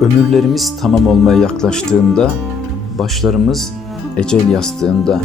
Ömürlerimiz tamam olmaya yaklaştığında, başlarımız ecel yastığında,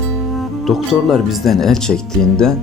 doktorlar bizden el çektiğinde,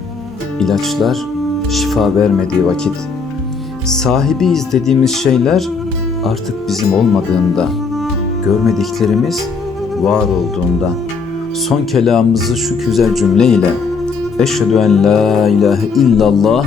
ilaçlar şifa vermediği vakit, sahibiyiz dediğimiz şeyler artık bizim olmadığında, görmediklerimiz var olduğunda, son kelamımızı şu güzel cümle ile Eşhedü en la ilahe illallah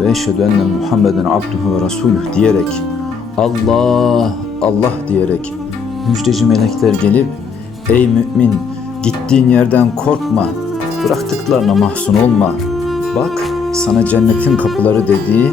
ve eşhedü enne Muhammeden abduhu ve resuluh diyerek Allah Allah diyerek müjdeci melekler gelip ey mümin gittiğin yerden korkma bıraktıklarına mahzun olma. Bak sana cennetin kapıları dediği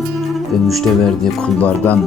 ve müjde verdiği kullardan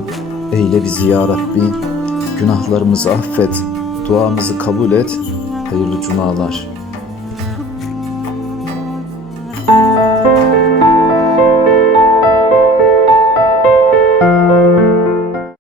eyle bizi ya Rabbi. Günahlarımızı affet duamızı kabul et. Hayırlı cumalar